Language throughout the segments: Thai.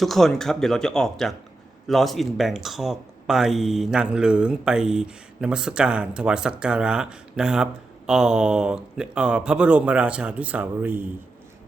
ทุกคนครับเดี๋ยวเราจะออกจาก Lost in Bangkok ไปนางเลิงไปนมัสการถวายสักการะนะครับออพระบรมราชานุสาวรี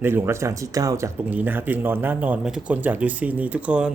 ในหลวงรัชกาลที่ 9 จากตรงนี้นะครับเตียงนอนน่านอนไหมทุกคนจากดูซีนี่ทุกคน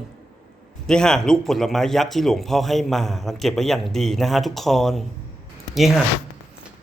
นี่ฮะลูกผลไม้ยักษ์ที่หลวงพ่อให้มาเราเก็บไว้อย่างดีนะฮะทุกคนนี่ฮะ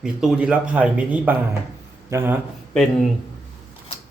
มีตู้นิรภัยมินิบาร์นะฮะเป็น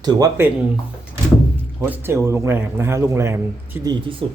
ถือว่าเป็น โฮสเทลโรงแรมนะฮะโรงแรมที่ดีที่สุด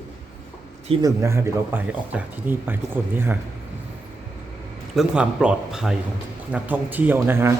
ที่หนึ่งนะฮะเดี๋ยวเราไปออกจากที่นี่ไปทุกคนนี่ฮะเรื่องความปลอดภัยของนักท่องเที่ยวนะฮะ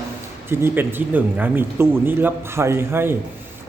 ที่นี่เป็นที่หนึ่งนะมีตู้นิรภัยให้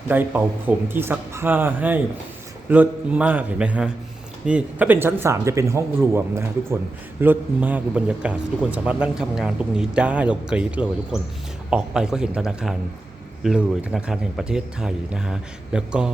ไดร์เป่าผมที่ซักผ้าให้เลิศมากเห็นไหมฮะนี่ถ้าเป็นชั้น 3 จะเป็นห้องรวมนะฮะทุกคนเลิศมากดูบรรยากาศ ทุกคนสามารถนั่งทำงานตรงนี้ได้เรากรี๊ดเลยทุกคนออกไปก็เห็นธนาคาร เลยธนาคารแห่งประเทศไทยนะฮะแล้วก็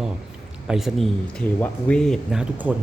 ไปรษณีย์เทวเวศนะทุกคน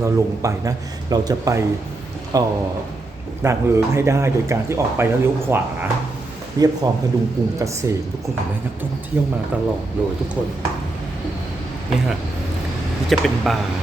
เราลงไปนะ เราจะไปอ่อนางเลิงให้ได้โดยการที่ออกไปแล้วเลี้ยวขวา เรียบคลองพดุงกรุงเกษมทุกคนเห็นไหมนักท่องเที่ยวมาตลอดเลยทุกคนนี่ฮะนี่จะเป็นบาร์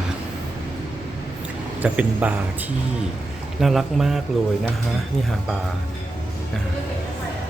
จะเป็นบาร์ที่น่ารักมากเลยนะฮะนี่ฮะบาร์นะฮะ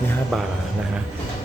นี่ฮะบาร์นะฮะ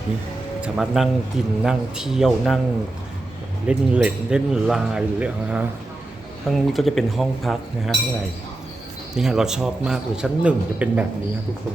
นี่ สามารถนั่งกินนั่งเที่ยวนั่งเล่นเล่นเล่นไลน์เลยนะฮะข้างนี้ก็จะเป็นห้องพักนะฮะข้างในนี่ฮะเราชอบมากเลยชั้นหนึ่งจะเป็นแบบนี้ครับทุกคน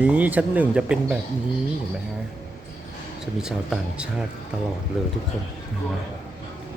นี้ชั้นหนึ่งจะเป็นแบบนี้เห็นไหมฮะจะมีชาวต่างชาติตลอดเลยทุกคนนะฮะ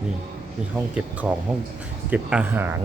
นี่มีห้องเก็บของห้องเก็บอาหาร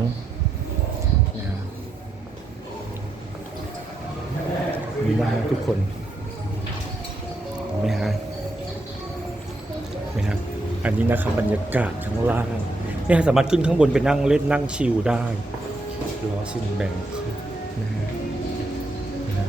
นะฮะนี่นะฮะทุกคน ไหมฮะเห็นไหมฮะอันนี้นะครับบรรยากาศข้างล่างเนี่ยสามารถขึ้นข้างบนไปนั่งเล่นนั่งชิลได้ล้อซินแบงนะฮะนะฮะ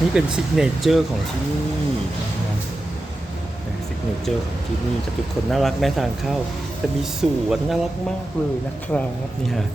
นี่เป็นซิกเนเจอร์ของที่นี่นะซิกเนเจอร์ของที่นี่จะทุกคนน่ารักแม้ทางเข้า จะมีสวนน่ารักมากเลยนะครับนี่ฮะ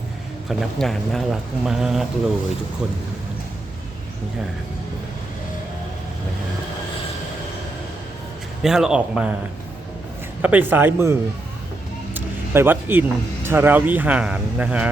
พนักงานน่ารักมากเลยทุกคนนี่ฮะ นะฮะนี่ฮะเราออกมา ถ้าไปซ้ายมือ ไปวัดอินทราวิหารนะฮะ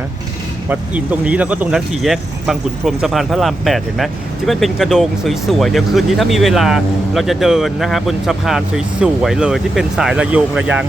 วัดอินตรงนี้แล้วก็ตรงนั้นสี่แยกบางขุนพรมสะพานพระรามแปดเห็นไหมที่มันเป็นกระโดงสวยๆเดี๋ยวคืนนี้ถ้ามีเวลาเราจะเดินนะฮะบนสะพานสวยๆเลยที่เป็นสายระยงระยาง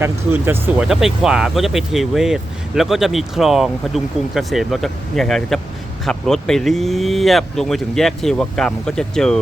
กลางคืนจะสวยถ้าไปขวาก็จะไปเทเวศ แล้วก็จะมีคลองพดุงกรุงเกษมเราจะเนี่ยจะ ขับรถไปเรียบลงไปถึงแยกเทวกรรม ก็จะเจอ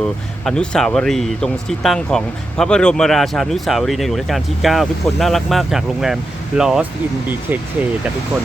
อนุสาวรีย์ตรงที่ตั้งของพระบรมราชานุสาวรีย์ในหลวงรัชกาลที่ 9 ทุกคนน่ารักมากจากโรงแรม Lost in BKK จากทุกคน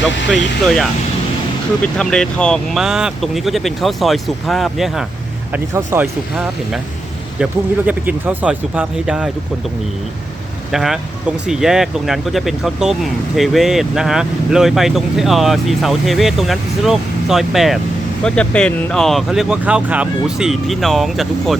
เรากรี๊ดเลยอะคือเป็นทำเลทองมาก ตรงนี้ก็จะเป็นข้าวซอยสุภาพเนี่ยฮะอันนี้ข้าวซอยสุภาพเห็นไหมเดี๋ยวพรุ่งนี้เราจะไปกินข้าวซอยสุภาพให้ได้ทุกคนตรงนี้ นะฮะตรงสี่แยกตรงนั้นก็จะเป็นข้าวต้มเทเวศนะฮะเลยไปตรงเอ่อสี่เสาเทเวศตรงนั้นพิษณุโลกซอย 8 ก็จะเป็นเอ่อเขาเรียกว่าข้าวขาหมูสี่พี่น้องจากทุกคน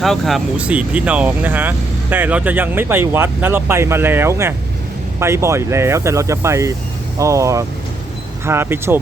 ข้าวขาหมูสี่พี่น้องนะฮะแต่เราจะยังไม่ไปวัดนะเราไปมาแล้วไงไปบ่อยแล้วแต่เราจะไปเอ่อ พาไปชม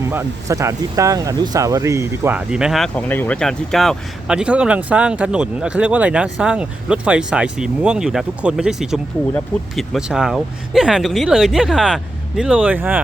สถานที่ตั้งอนุสาวรีย์ดีกว่าดีไหมฮะของในหลวงรัชกาลที่ 9 อันนี้เขากำลังสร้างถนนเขาเรียกว่าอะไรนะ สร้างรถไฟสายสีม่วงอยู่นะทุกคนไม่ใช่สีชมพูนะพูดผิดเมื่อเช้าเนี่ยห่างตรงนี้เลยเนี่ยค่ะ นี่เลยฮะ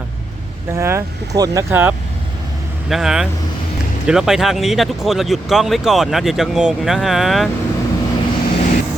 นะฮะทุกคนนะครับนะฮะเดี๋ยวเราไปทางนี้นะทุกคนเราหยุดกล้องไว้ก่อนนะ เดี๋ยวจะงงนะฮะ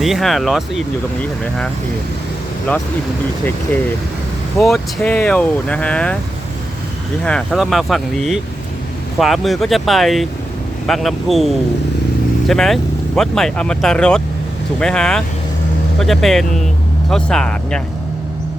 นี่ฮะ Lost in อยู่ตรงนี้เห็นไหมฮะนี่ Lost in BKK Hotel นะฮะ นี่ฮะถ้าเรามาฝั่งนี้ ขวามือก็จะไปบางลำพูใช่ไหมวัดใหม่อมตะรสถูกไหมฮะ ก็จะเป็นข้าวสารไง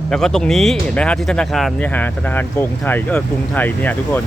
แล้วก็ตรงนี้เห็นไหมฮะที่ธนาคารเนี่ยฮะธนาคารกรุงไทยเออกรุงไทยเนี่ยทุกคน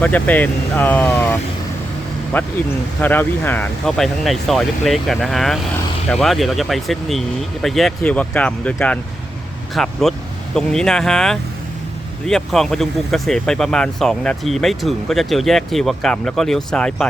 ก็จะเป็นออวัดอินทรวิหารเข้าไปข้างในซอยเล็กๆกันนะฮะแต่ว่าเดี๋ยวเราจะไปเส้นนี้ไปแยกเทวกรรม โดยการขับรถตรงนี้นะฮะ เรียบคลองพดุงกรุงเกษตรไปประมาณ 2 นาทีไม่ถึงก็จะเจอแยกเทวกรรม แล้วก็เลี้ยวซ้ายไป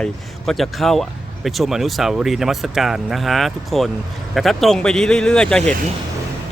ก็จะเข้าไปชมอนุสาวรีย์นมัสการนะฮะทุกคน แต่ถ้าตรงไปนี้เรื่อยๆ จะเห็น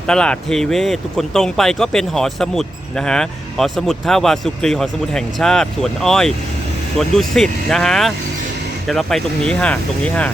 ตลาดเทเวศทุกคนตรงไปก็เป็นหอสมุดนะฮะหอสมุดท่าวาสุกรีหอสมุดแห่งชาติสวนอ้อยสวนดุสิตนะฮะเดี๋ยวเราไปตรงนี้ฮะตรงนี้ฮะ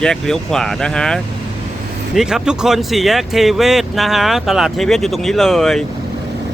แยกเลี้ยวขวานะฮะนี่ครับทุกคนสี่แยกเทเวศนะฮะตลาดเทเวศอยู่ตรงนี้เลย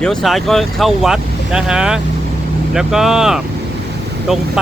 เดี๋ยวซ้ายก็เข้าวัดนะฮะ แล้วก็ตรงไป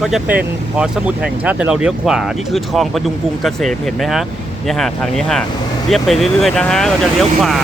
ก็จะเป็นหอสมุดแห่งชาติแต่เราเลี้ยวขวา นี่คือคลองพดุงกรุงเกษมเห็นไหมฮะ เนี่ยฮะทางนี้ฮะ เรียบไปเรื่อยๆนะฮะ เราจะเลี้ยวขวา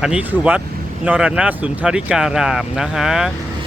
อันนี้คือวัดนรนาสุนทริการามนะฮะ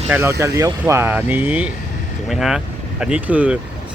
แต่เราจะเลี้ยวขวานี้ ถูกไหมฮะ อันนี้คือ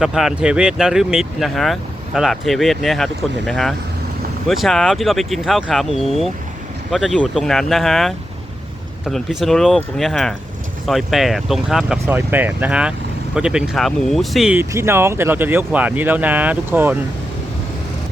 สะพานเทเวศนฤมิตรนะฮะ ตลาดเทเวศเนี่ยฮะทุกคนเห็นไหมฮะ เมื่อเช้าที่เราไปกินข้าวขาหมู ก็จะอยู่ตรงนั้นนะฮะถนนพิษณุโลกตรงนี้ฮะซอย 8 ตรงข้ามกับซอย 8 นะฮะ ก็จะเป็นขาหมูสี่พี่น้องแต่เราจะเลี้ยวขวานี้แล้วนะทุกคน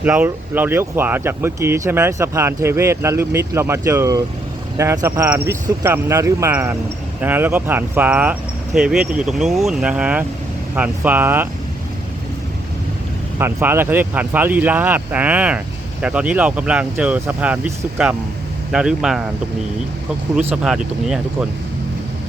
เราเราเลี้ยวขวาจากเมื่อกี้ใช่ไหมสะพานเทเวศนฤมิตรเรามาเจอนะฮะสะพานวิสุกรรมนฤมานนะฮะแล้วก็ผ่านฟ้าเทเวศจะอยู่ตรงนู้นนะฮะผ่านฟ้า ผ่านฟ้าอะไรเขาเรียกผ่านฟ้าลีลาดอ่าแต่ตอนนี้เรากำลังเจอสะพานวิสุกรรม นฤมานตรงนี้เขาครุสภาอยู่ตรงนี้อะทุกคน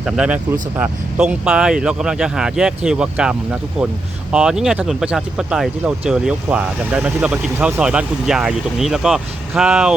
จำได้ไหมครุสภาตรงไปเรากำลังจะหาแยกเทวกรรมนะทุกคนอ๋อนี่ไงถนนประชาธิปไตยที่เราเจอเลี้ยวขวาจำได้ไหมที่เราไปกินข้าวซอยบ้านคุณยายอยู่ตรงนี้ แล้วก็ข้าว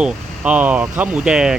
อ๋อข้าวหมูแดง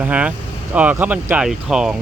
นะฮะอ่อข้าวมันไก่ของ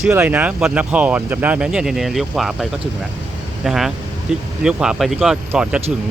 ชื่ออะไรนะวรรณพรจำได้ไหมเนี่ยเนี่ยเลี้ยวขวาไปก็ถึงแล้วนะฮะที่เลี้ยวขวาไปนี่ก็ก่อนจะถึง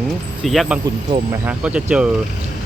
สี่แยกบางขุนพรมนะฮะก็จะเจอ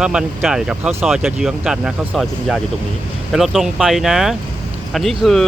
ข้าวมันไก่กับข้าวซอยจะเยื้องกันนะข้าวซอยคุณยาอยู่ตรงนี้ แต่เราตรงไปนะ อันนี้คือ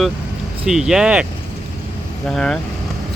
สี่แยกนะฮะ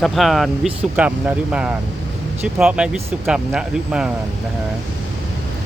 สะพานวิสุกรรมนฤมานชื่อเพราะไหมวิสุกรรมนฤมานนะฮะ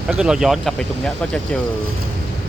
ถ้าเกิดเราย้อนกลับไปตรงนี้ก็จะเจอ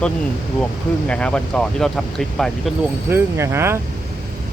ต้นรวงพึ่งนะฮะวันก่อนที่เราทำคลิปไปมีต้นรวงพึ่งนะฮะ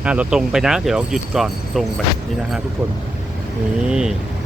อะเราตรงไปนะ เดี๋ยวเราหยุดก่อนตรงไปนี่นะฮะทุกคนนี่